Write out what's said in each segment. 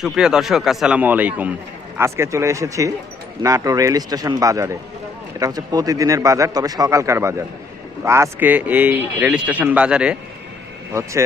সুপ্রিয় দর্শক, আসসালামু আলাইকুম। আজকে চলে এসেছি নাটো রেল স্টেশন বাজারে। এটা হচ্ছে প্রতিদিনের বাজার, তবে সকালকার বাজার। আজকে এই রেল স্টেশন বাজারে হচ্ছে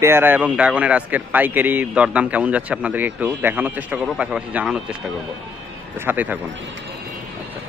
পেয়ারা এবং ড্রাগনের আজকের পাইকারি দরদাম কেমন যাচ্ছে আপনাদেরকে একটু দেখানোর চেষ্টা করব, পাশাপাশি জানানোর চেষ্টা করব। তো সাথেই থাকুন।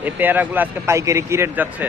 এই পেয়ারাগুলো আজকে পাইকারি কি রেট যাচ্ছে?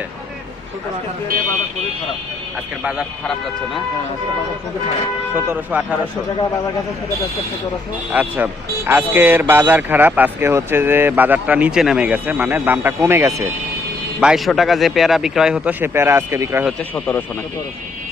আজকের বাজার খারাপ যাচ্ছে না? সতেরোশো আঠারোশো? আচ্ছা আজকের বাজার খারাপ। আজকে হচ্ছে যে বাজারটা নিচে নেমে গেছে মানে দামটা কমে গেছে। বাইশশো টাকা যে পেয়ারা বিক্রয় হতো সে পেয়ারা আজকে বিক্রয় হচ্ছে সতেরোশো নাকি?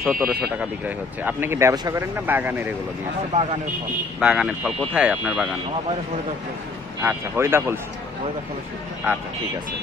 সতেরোশো। টাকা বিক্রয় হচ্ছে। আপনি কি ব্যবসা করেন না বাগানের এগুলো নিয়ে? বাগানের ফল। বাগানের ফল। কোথায় আপনার বাগানে? আচ্ছা হরিদা ফল। আচ্ছা ঠিক আছে।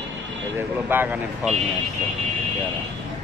এই যে এগুলো বাগানের ফল নিয়ে আসছে পেয়ারা।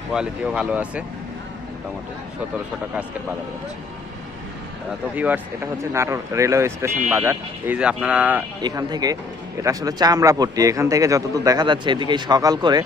কোয়ালিটিও ভালো আছে। মোটামুটি সতেরোশো টাকা আজকের বাজার হচ্ছে তো ভিউয়ার্স এটা হচ্ছে নাটোর রেলওয়ে স্টেশন বাজার। এই যে আপনারা এখান থেকে, এটা আসলে চামড়াপট্টি। এখান থেকে যতদূর দেখা যাচ্ছে এদিকে সকাল করে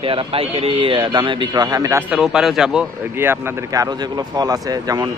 পেয়ারা পাইকারি দামে বিক্রয় হয়। আমি রাস্তার ওপারেও যাব, গিয়ে আপনাদেরকে আরও যেগুলো ফল আছে, যেমন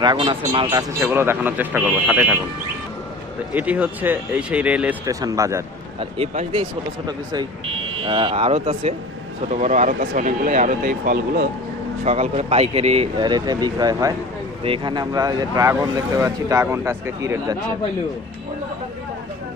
ড্রাগন আছে, মালটা আছে, সেগুলো দেখানোর চেষ্টা করব। সাথে থাকুন। তো এটি হচ্ছে এই সেই রেল স্টেশন বাজার। আর এই পাশ দিয়েই ছোটো ছোটো কিছু আড়ত আছে। ছোটো বড় আড়ত আছে অনেকগুলো এই আড়তে এই ফলগুলো সকাল করে পাইকারি রেটে বিক্রয় হয়। তো এখানে আমরা যে ড্রাগন দেখতে পাচ্ছি ড্রাগনটা আজকে কি রেট যাচ্ছে?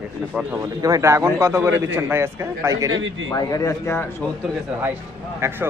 এখানে কথা বলে। ভাই ড্রাগন কত করে দিচ্ছেন ভাই আজকে পাইকারি? পাইকারি আজকে সত্তর গেছে হাইস্ট একশো?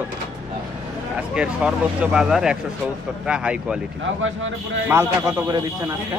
আজকের সর্বোচ্চ বাজার একশো সত্তরটা হাই কোয়ালিটি মালটা কত করে দিচ্ছেন আজকে?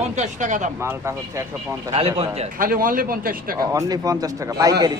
পঞ্চাশ। টাকা দাম। মালটা হচ্ছে একশো পঞ্চাশ খালি পঞ্চাশ। খালি অনলি পঞ্চাশ টাকা। অনলি পঞ্চাশ টাকা পাইকারি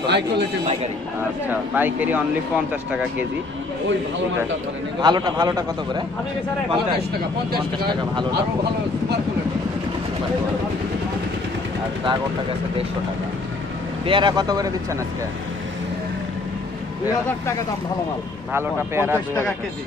আচ্ছা পাইকারি অনলি পঞ্চাশ টাকা কেজি। ওই ভালো মালটা ধরেন এগুলো। ভালোটা ভালোটা কত করে? পঞ্চাশ টাকা পঞ্চাশ টাকা টাকা ভালোটা। আরও ভালো সুপার কোয়ালিটি আর ড্রাগনটা গেছে দেড়শো টাকা। পেয়ারা কত করে দিচ্ছেন আজকে? দুই হাজার টাকা দাম ভালো মাল। ভালোটা পেয়ারা দুই টাকা কেজি।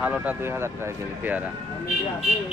ভালোটা দুই হাজার টাকা কেজি পেয়ারা।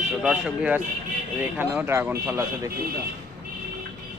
তো দর্শক এখানেও ড্রাগন ফল আছে দেখি।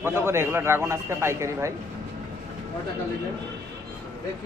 কত করে? এগুলো ড্রাগন আজকে পাইকারি ভাই?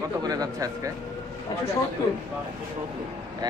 কত করে যাচ্ছে আজকে?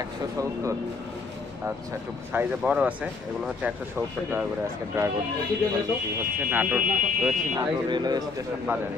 একশো সত্তর। আচ্ছা একটু সাইজে বড় আছে। এগুলো হচ্ছে একশো সত্তর টাকা করে আজকে ড্রাগন হচ্ছে নাটোর। রয়েছে নাটোর রেলওয়ে স্টেশন বাজারে।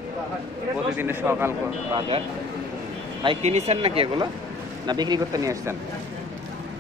প্রতিদিনের সকাল বাজার। ভাই কিনেছেন নাকি এগুলো? না বিক্রি করতে নিয়ে আসছেন?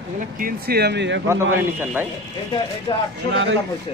এগুলো কিনছি আমি এখন কত করে নিচ্ছেন ভাই? এটা এটা আটশো টাকা দাম হচ্ছে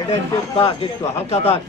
এটা একটু দাগ একটু হালকা দাগ।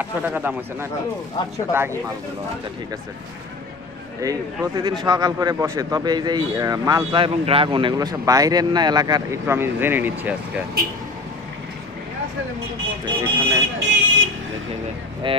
আটশো টাকা দাম হয়েছে না এখন? আটশো টাকা। দাগি মালগুলো। আচ্ছা ঠিক আছে। এই প্রতিদিন সকাল করে বসে তবে এই যে মালটা এবং ড্রাগন এগুলো সব বাইরের না এলাকার? একটু আমি জেনে নিচ্ছি আজকে। এখানে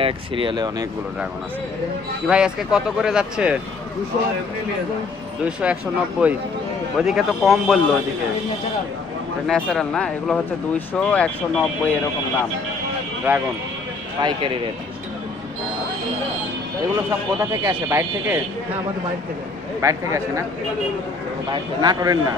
এক সিরিয়ালে অনেকগুলো ড্রাগন আছে। কি ভাই আজকে কত করে যাচ্ছে? দুইশো একশো নব্বই। ওইদিকে তো কম বলল ওইদিকে। ন্যাচারাল না? এগুলো হচ্ছে দুইশো একশো নব্বই এরকম দাম। ড্রাগন পাইকারি রেট এগুলো সব কোথা থেকে আসে? বাইরে থেকে? হ্যাঁ বাইরে থেকে। আসে না? না করেন না।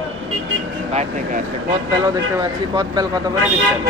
বাইরে থেকে আসে। কদ বেলও দেখতে পাচ্ছি। কদ বেল কত করে দিচ্ছেন?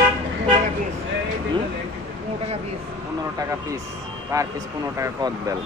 পনেরো টাকা পিস পার পিস পনেরো টাকা কদ বেল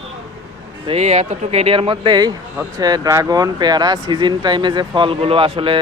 তো এই এতটুকু এরিয়ার মধ্যেই হচ্ছে ড্রাগন পেয়ারা সিজন টাইমে যে ফলগুলো আসলে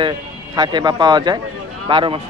থাকে বা পাওয়া যায়, বারো মাস,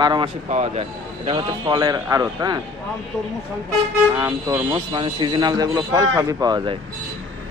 বারো মাসই পাওয়া যায়। এটা হচ্ছে ফলের আড়ত হ্যাঁ? আম, তরমুজ মানে সিজনাল যেগুলো ফল, সবই পাওয়া যায়।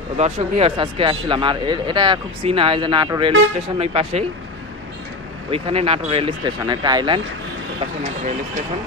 তো দর্শক ভিউয়ার্স আজকে আসছিলাম। আর এটা খুব চিনা এই যে নাটোর রেল স্টেশন ওই পাশেই। ওইখানে নাটোর রেল স্টেশন, একটা আইল্যান্ড রেল স্টেশন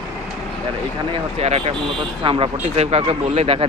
আর এইখানে হচ্ছে মূলত হচ্ছে যে কাউকে দেখা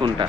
কোনটা।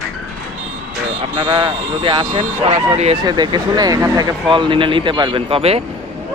তো আপনারা যদি আসেন, সরাসরি এসে দেখে শুনে এখান থেকে ফল নিতে পারবেন। তবে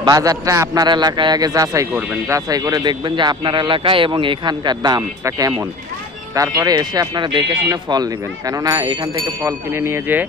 বাজারটা আপনার এলাকায় আগে যাচাই করবেন। যাচাই করে দেখবেন যে আপনার এলাকায় এবং এখানকার দামটা কেমন। তারপরে এসে আপনারা দেখে শুনে ফল নেবেন। কেননা এখান থেকে ফল কিনে নিয়ে যেয়ে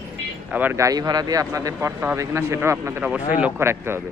আবার গাড়ি ভাড়া দিয়ে আপনাদের পড়তে হবে কিনা, সেটাও আপনাদের অবশ্যই লক্ষ্য রাখতে হবে।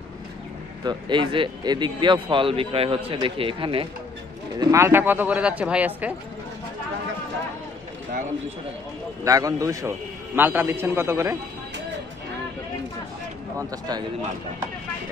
তো এই যে এদিক দিয়েও ফল বিক্রয় হচ্ছে, দেখি এখানে। এই মালটা কত করে যাচ্ছে ভাই আজকে? ড্রাগন দুইশো। মালটা দিচ্ছেন কত করে? পঞ্চাশ টাকা কেজি মালটা।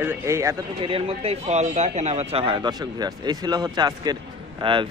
এই এই এতটুকু এরিয়ার মধ্যেই ফলটা কেনা বেচা হয়, দর্শক ভিউয়ার্স এই ছিল হচ্ছে আজকের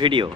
ভিডিও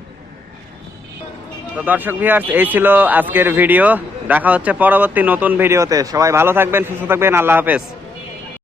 তো দর্শক ভিউয়ার্স এই ছিল আজকের ভিডিও দেখা হচ্ছে পরবর্তী নতুন ভিডিওতে সবাই ভালো থাকবেন, সুস্থ থাকবেন। আল্লাহ হাফেজ।